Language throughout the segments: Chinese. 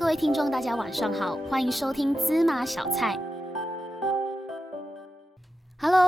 各位听众，大家晚上好，欢迎收听芝麻小菜。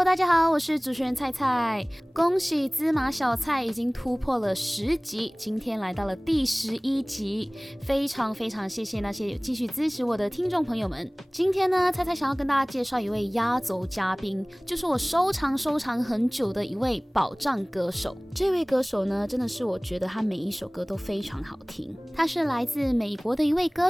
大家好，我是主持人菜菜。恭喜芝麻小菜已经突破了十集，今天来到了第十一集，非常非常谢谢那些有继续支持我的听众朋友们。今天呢，菜菜想要跟大家介绍一位压轴嘉宾，就是我收藏收藏很久的一位宝藏歌手。这位歌手呢，真的是我觉得他每一首歌都非常好听。他是来自美国的一位歌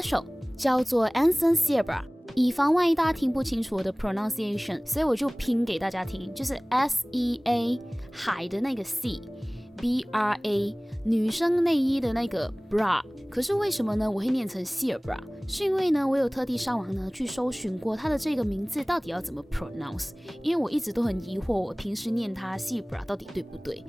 手，叫做 Anson Sierra。以防万一大家听不清楚我的 pronunciation，所以我就拼给大家听，就是 S E A 海的那个 C，B R A 女生内衣的那个 bra。可是为什么呢？我会念成 Sierra，是因为呢，我有特地上网呢去搜寻过它的这个名字到底要怎么 pronounce，因为我一直都很疑惑，我平时念它 Sierra 到底对不对？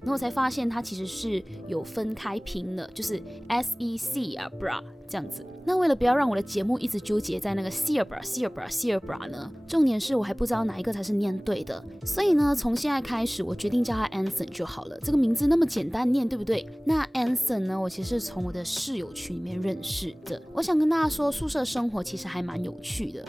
然后我才发现它其实是有分开拼的，就是 S E C 啊 bra 这样子。那为了不要让我的节目一直纠结在那个 Sierra Sierra Sierra 呢，重点是我还不知道哪一个才是念对的，所以呢，从现在开始我决定叫他 Anson 就好了。这个名字那么简单念，对不对？那 Anson 呢，我其实是从我的室友群里面认识的。我想跟大家说，宿舍生活其实还蛮有趣的。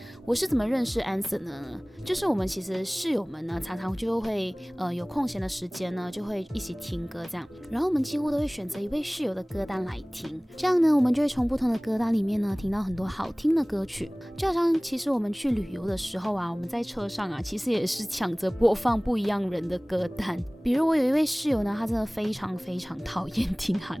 我是怎么认识 Anson 呢？就是我们其实室友们呢，常常就会呃有空闲的时间呢，就会一起听歌这样。然后我们几乎都会选择一位室友的歌单来听，这样呢，我们就会从不同的歌单里面呢听到很多好听的歌曲。就好像其实我们去旅游的时候啊，我们在车上啊，其实也是抢着播放不一样人的歌单。比如我有一位室友呢，他真的非常非常讨厌听韩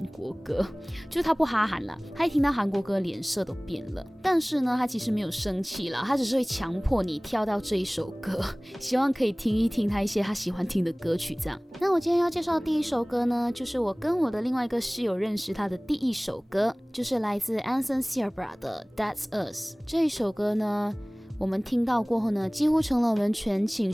国歌，就是他不哈韩了，他一听到韩国歌脸色都变了。但是呢，他其实没有生气了，他只是会强迫你跳到这一首歌，希望可以听一听他一些他喜欢听的歌曲。这样，那我今天要介绍的第一首歌呢，就是我跟我的另外一个室友认识他的第一首歌，就是来自 Anson Sierra 的《That's Us》这一首歌呢，我们听到过后呢，几乎成了我们全寝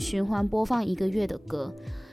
循环播放一个月的歌。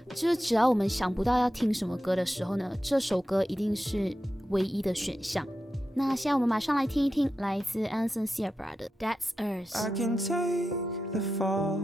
就是只要我们想不到要听什么歌的时候呢，这首歌一定是唯一的选项。那现在我们马上来听一听来自 Anson Sierra 的《That's Us》。 I can take the fall,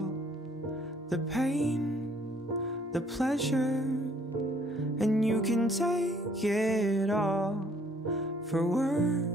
the pain, the pleasure, and you can take it all for worse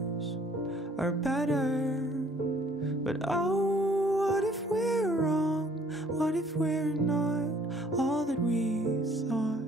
Or better. But oh, what if we're wrong? What if we're not all that we thought?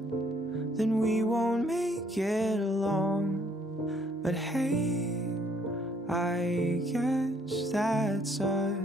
Then we won't make it along. But hey, I guess that's us.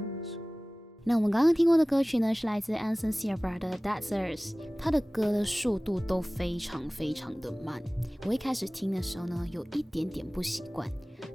那我们刚刚听过的歌曲呢，是来自 Anson Sierra 的《That's Us》，他的歌的速度都非常非常的慢。我一开始听的时候呢，有一点点不习惯，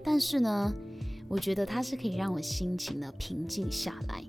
但是呢，我觉得它是可以让我心情呢平静下来。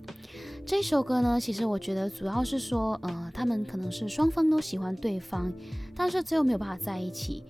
这首歌呢，其实我觉得主要是说，呃，他们可能是双方都喜欢对方，但是最后没有办法在一起，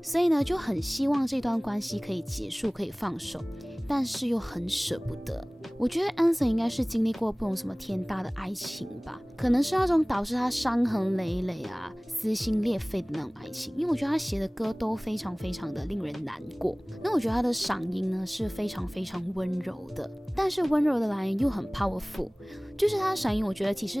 所以呢，就很希望这段关系可以结束，可以放手，但是又很舍不得。我觉得 Anson 应该是经历过不懂什么天大的爱情吧，可能是那种导致他伤痕累累啊、撕心裂肺的那种爱情。因为我觉得他写的歌都非常非常的令人难过。那我觉得他的嗓音呢是非常非常温柔的，但是温柔的来源又很 powerful，就是他的嗓音，我觉得其实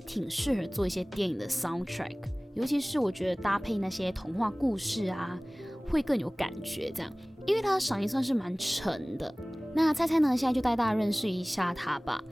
挺适合做一些电影的 soundtrack，尤其是我觉得搭配那些童话故事啊，会更有感觉这样。因为他的嗓音算是蛮沉的。那猜猜呢？现在就带大家认识一下他吧。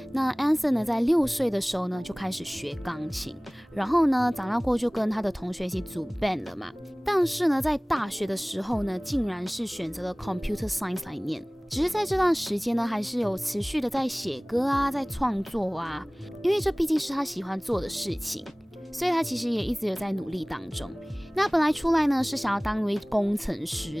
那 Anson 呢，在六岁的时候呢，就开始学钢琴，然后呢，长大过就跟他的同学一起组 band 了嘛。但是呢，在大学的时候呢，竟然是选择了 computer science 来念。只是在这段时间呢，还是有持续的在写歌啊，在创作啊，因为这毕竟是他喜欢做的事情，所以他其实也一直有在努力当中。那本来出来呢是想要当一位工程师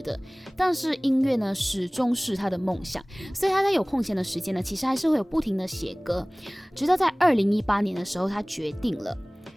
的，但是音乐呢始终是他的梦想，所以他在有空闲的时间呢，其实还是会有不停的写歌，直到在二零一八年的时候，他决定了，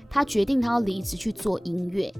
他决定他要离职去做音乐。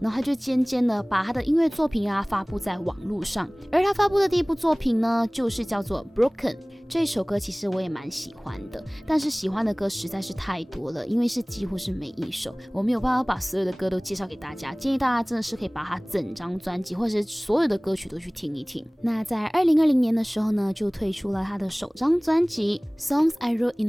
然后他就渐渐的把他的音乐作品啊发布在网络上，而他发布的第一部作品呢，就是叫做《Broken》这首歌，其实我也蛮喜欢的，但是喜欢的歌实在是太多了，因为是几乎是每一首，我没有办法把所有的歌都介绍给大家，建议大家真的是可以把他整张专辑或者是所有的歌曲都去听一听。那在二零二零年的时候呢，就推出了他的首张专辑《Songs I Wrote in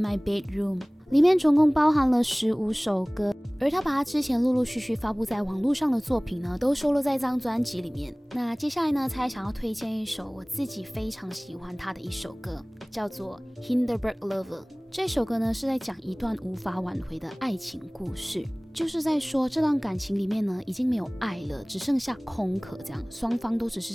My Bedroom》。里面总共包含了十五首歌，而他把他之前陆陆续续发布在网络上的作品呢，都收录在这张专辑里面。那接下来呢，才想要推荐一首我自己非常喜欢他的一首歌，叫做《Hinderberg Lover》。这首歌呢是在讲一段无法挽回的爱情故事，就是在说这段感情里面呢已经没有爱了，只剩下空壳，这样双方都只剩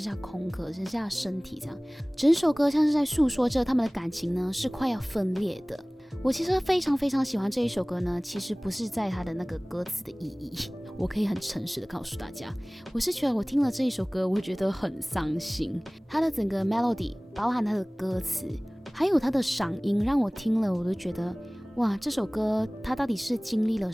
下空壳，剩下身体这样。整首歌像是在诉说着他们的感情呢是快要分裂的。我其实非常非常喜欢这一首歌呢，其实不是在它的那个歌词的意义，我可以很诚实的告诉大家，我是觉得我听了这一首歌，我觉得很伤心。它的整个 melody，包含它的歌词。还有他的嗓音，让我听了我都觉得，哇，这首歌他到底是经历了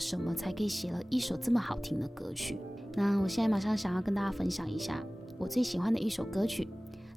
什么，才可以写了一首这么好听的歌曲？那我现在马上想要跟大家分享一下我最喜欢的一首歌曲，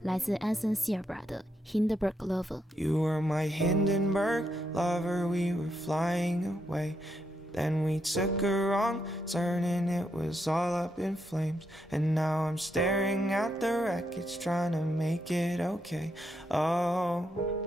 来自 Anson Sierra 的《Hindenburg Lover》。Then we took a wrong turn and it was all up in flames. And now I'm staring at the wreckage, trying to make it okay. Oh,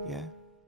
yeah.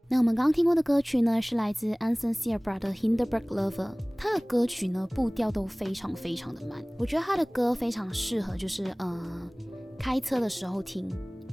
那我们刚刚听过的歌曲呢，是来自 Anson Sierra 的 Hinderberg Lover。他的歌曲呢，步调都非常非常的慢。我觉得他的歌非常适合，就是呃，开车的时候听。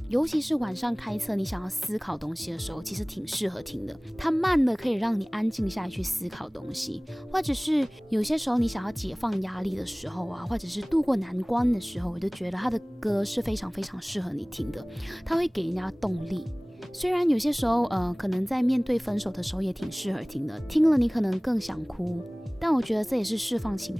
尤其是晚上开车，你想要思考东西的时候，其实挺适合听的。它慢的可以让你安静下来去思考东西，或者是有些时候你想要解放压力的时候啊，或者是度过难关的时候，我就觉得他的歌是非常非常适合你听的。他会给人家动力。虽然有些时候，呃，可能在面对分手的时候也挺适合听的，听了你可能更想哭。但我觉得这也是释放情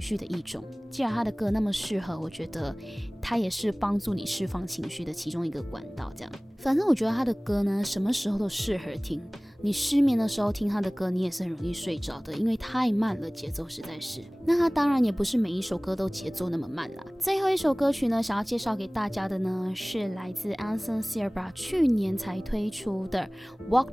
绪的一种。既然他的歌那么适合，我觉得他也是帮助你释放情绪的其中一个管道。这样，反正我觉得他的歌呢，什么时候都适合听。你失眠的时候听他的歌，你也是很容易睡着的，因为太慢了，节奏实在是。那他当然也不是每一首歌都节奏那么慢啦。最后一首歌曲呢，想要介绍给大家的呢，是来自 Anson Sierra 去年才推出的《Walk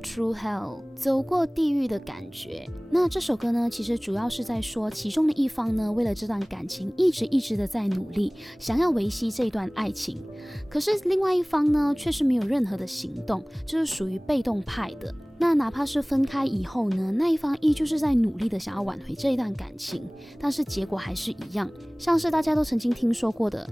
Through Hell》，走过地狱的感觉。那这首歌呢，其实主要是在说其中的一方呢，为了这段感情一直一直的在努力，想要维系这段爱情，可是另外一方呢，却是没有任何的行动，就是属于被动派的。那哪怕是分开以后呢，那一方依旧是在努力的想要挽回这一段感情，但是结果还是一样，像是大家都曾经听说过的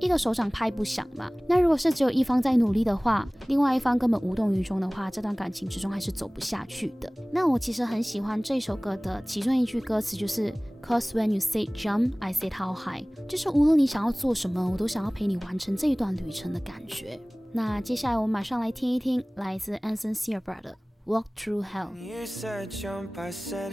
一个手掌拍不响嘛。那如果是只有一方在努力的话，另外一方根本无动于衷的话，这段感情之中还是走不下去的。那我其实很喜欢这首歌的其中一句歌词，就是 Cause when you say jump, I say how high，就是无论你想要做什么，我都想要陪你完成这一段旅程的感觉。那接下来我们马上来听一听来自 Anson Sierra 的。Walk through hell. You said jump, I said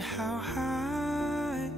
how high.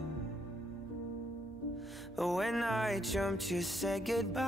But when I jumped, you said goodbye.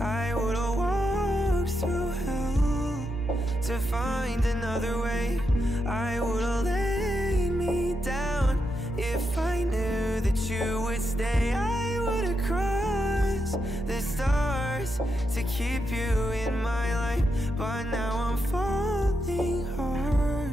I would have walked through hell to find another way. I would have laid me down if I knew that you would stay. I would have crossed the stars to keep you in my life, but now I'm falling hard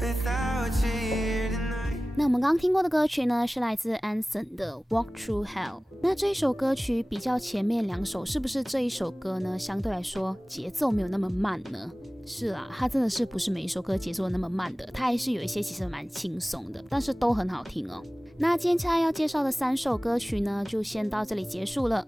without you here tonight. 那我们刚刚听过的歌曲呢，是来自 Anson 的《Walk Through Hell》。那这一首歌曲比较前面两首，是不是这一首歌呢，相对来说节奏没有那么慢呢？是啦，它真的是不是每一首歌节奏那么慢的，它还是有一些其实蛮轻松的，但是都很好听哦。那接下来要介绍的三首歌曲呢，就先到这里结束了。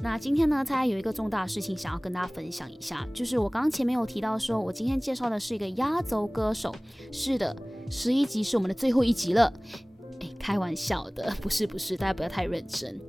那今天呢，蔡有一个重大事情想要跟大家分享一下，就是我刚刚前面有提到说，我今天介绍的是一个压轴歌手。是的，十一集是我们的最后一集了。哎，开玩笑的，不是不是，大家不要太认真。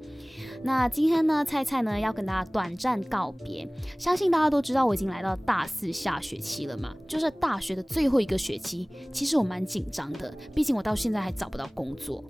那今天呢，菜菜呢要跟大家短暂告别。相信大家都知道，我已经来到大四下学期了嘛，就是大学的最后一个学期。其实我蛮紧张的，毕竟我到现在还找不到工作。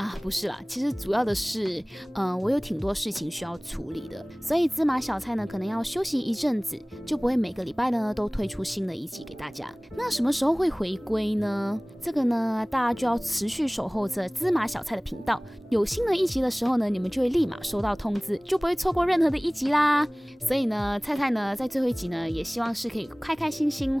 啊，不是啦，其实主要的是，嗯，我有挺多事情需要处理的，所以芝麻小菜呢，可能要休息一阵子，就不会每个礼拜呢都推出新的一集给大家。那什么时候会回归呢？这个呢，大家就要持续守候着芝麻小菜的频道，有新的一集的时候呢，你们就会立马收到通知，就不会错过任何的一集啦。所以呢，菜菜呢，在最后一集呢，也希望是可以开开心心、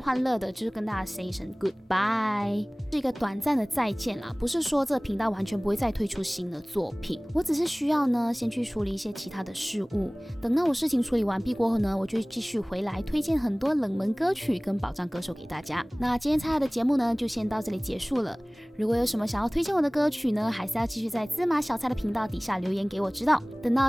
欢乐的，就是跟大家 say 一声 goodbye，是一个短暂的再见啦，不是说这频道完全不会再。推出新的作品。我只是需要呢，先去处理一些其他的事物。等到我事情处理完毕过后呢，我就继续回来推荐很多冷门歌曲跟宝藏歌手给大家。那今天菜菜的节目呢，就先到这里结束了。如果有什么想要推荐我的歌曲呢，还是要继续在芝麻小菜的频道底下留言给我知道。等到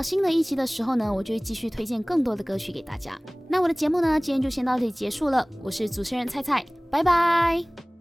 新的一期的时候呢，我就会继续推荐更多的歌曲给大家。那我的节目呢，今天就先到这里结束了。我是主持人菜菜，拜拜。